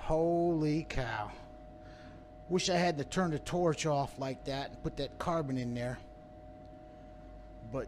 Holy cow. Wish I had to turn the torch off like that and put that carbon in there. But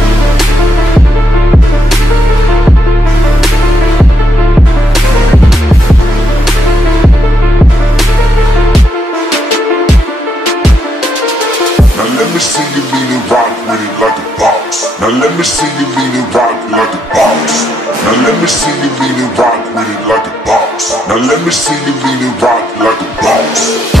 Now let me see you lean and rock with it like a boss. Now let me see you lean and rock like a boss. Now let me see you lean and rock with it like a boss. Now let me see you lean and rock like a boss.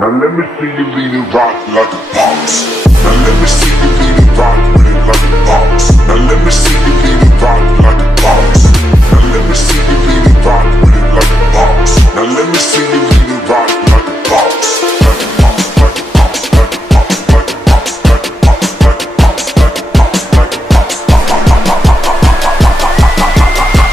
Now let me see you lean and rock like a boss.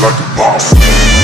Like, a boss.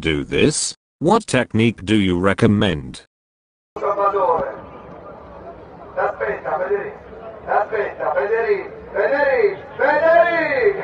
Do this? What technique do you recommend? Aspetta, Federico. Aspetta, Federico. Federico, Federico!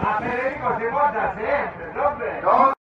Ma Federico si porta sempre, non bene. Non